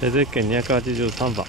ゼッケン283番。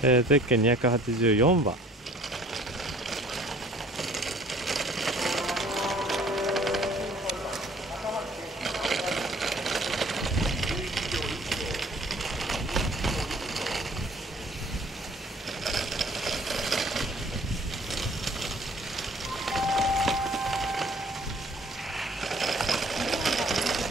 えー、ゼッケン284番。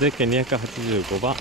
えー、ゼッケン285番。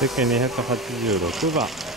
ゼッケン286番。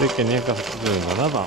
ゼッケン287番。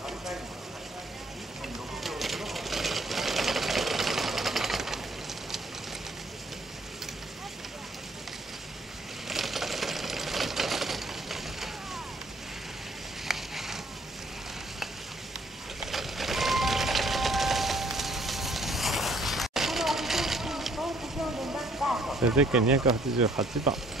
ゼッケン288番。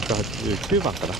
289番かな。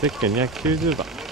ゼッケン290番。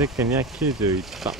えーゼッケン291番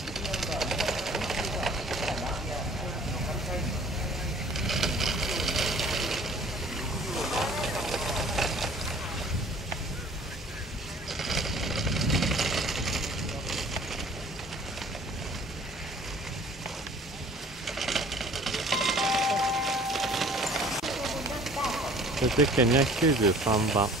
えーゼッケン293番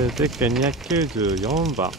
えーゼッケン294番。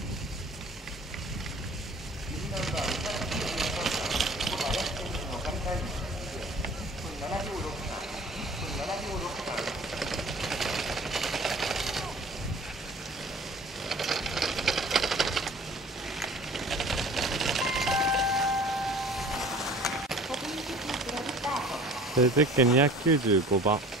ゼッケン295番。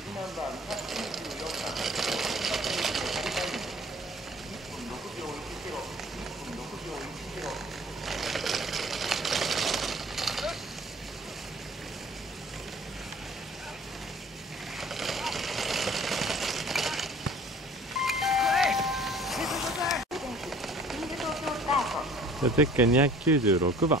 ゼッケン296番。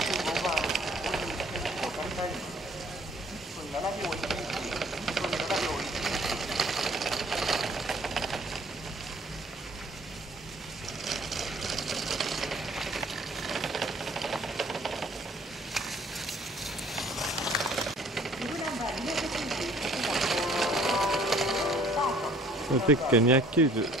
ゼッケン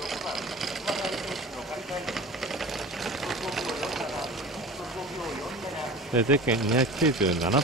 でゼッケン297番。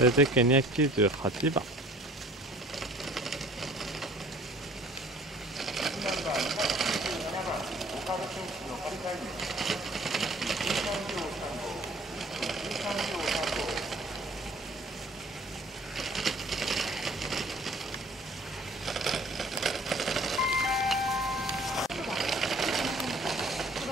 でゼッケン298番。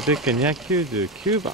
ゼッケン299番。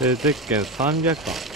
ゼッケン300番。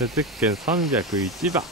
ゼッケン301番。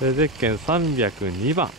ゼッケン302番。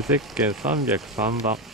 ゼッケン303番。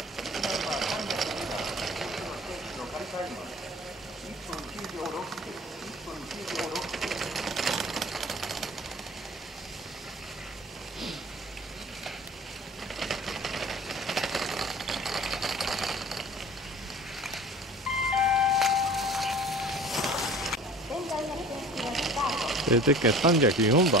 ゼッケン304番。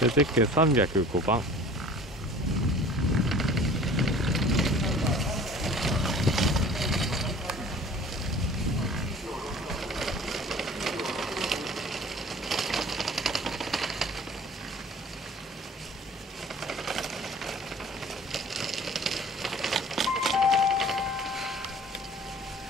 ゼッケン305番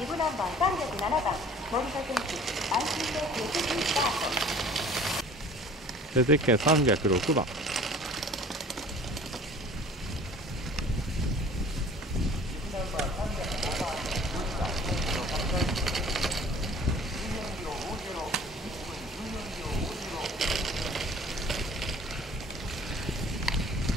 ビブナンバー307番森田選手安心で翌日スタートゼッケン306番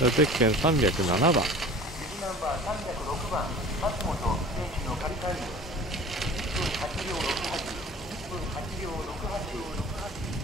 ゼッケン307番松本選手の仮タイム1分8秒68 1分8秒68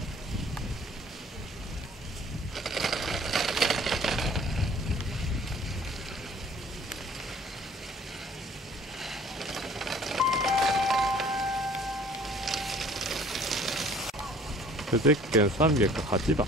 ゼッケン308番。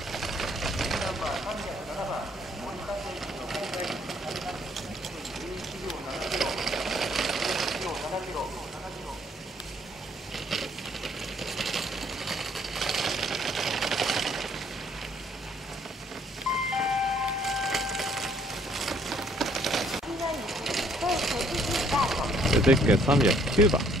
ゼッケン309番。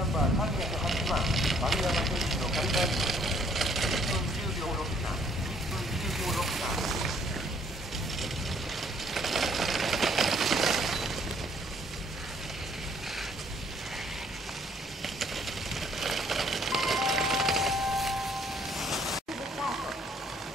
ナンバー308番丸山選手の仮タイム1分10秒63 1分10秒63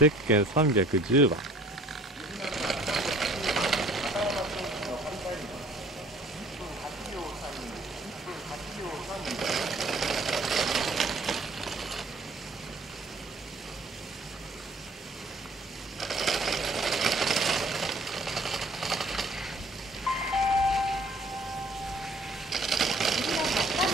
ゼッケン310番。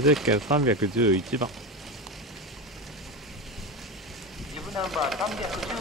ゼッケン311番ジブナンバー310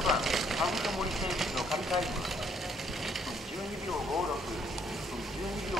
番カブトモリ選手の仮タイム1分12秒56 1分12秒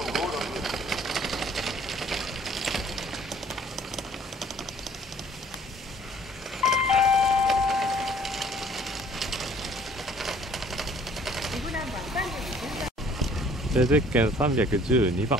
56ゼッケン312番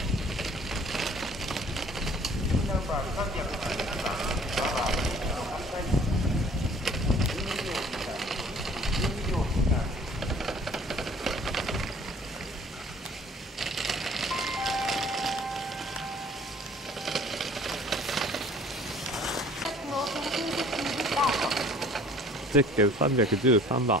10 313番。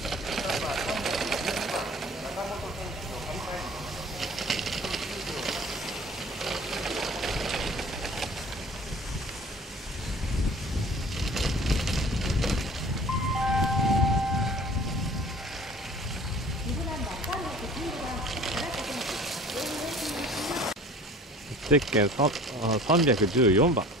石鹸314番。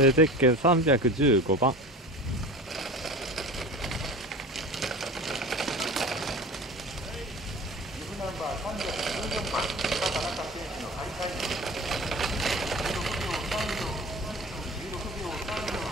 えー、ゼッケン315番ゼッケン316番314番高中選手の仮タイム16秒3秒16秒3秒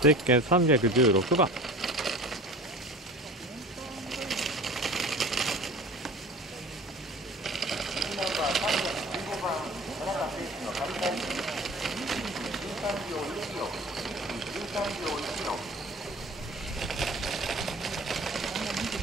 ゼッケン316番ジブナンバー315番田中選手の仮タイム13秒1秒13秒1秒えーゼッケ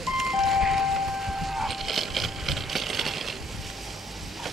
ン318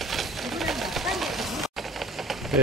番ジブナンバー316番平井選手の仮タイム12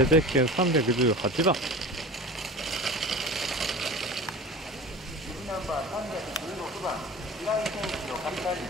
秒88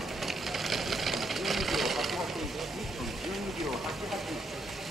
1分12秒88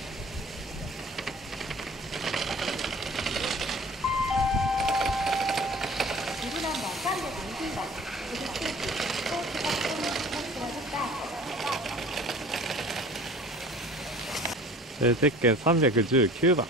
えーゼッケン319番。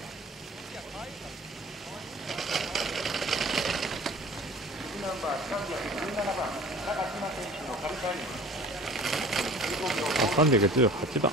あ318番。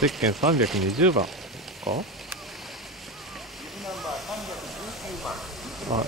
ゼッケン320番。かジブナンバー319番あ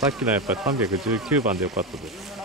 さっきのやっぱり319番でよかったです。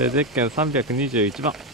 えゼッケン321番。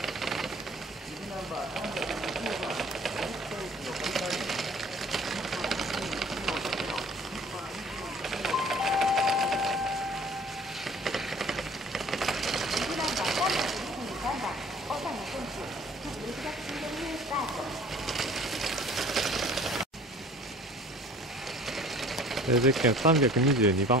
えーゼッケン322番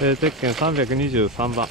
えーゼッケン323番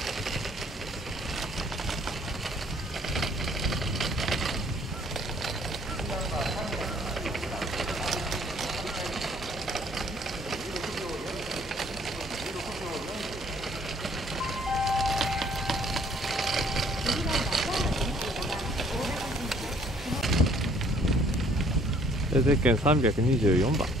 ゼッケン324番。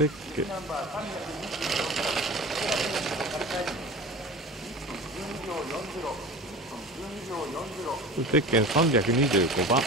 ゼッケンゼッケン325番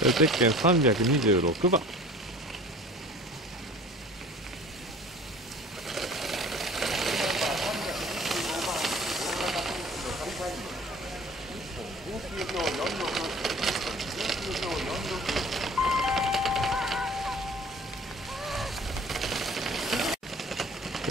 えーゼッケン326番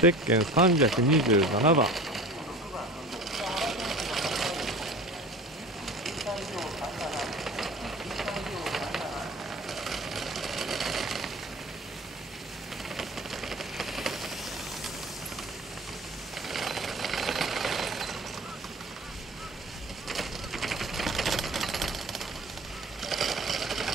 ゼッケン327番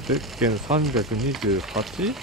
ゼッケン328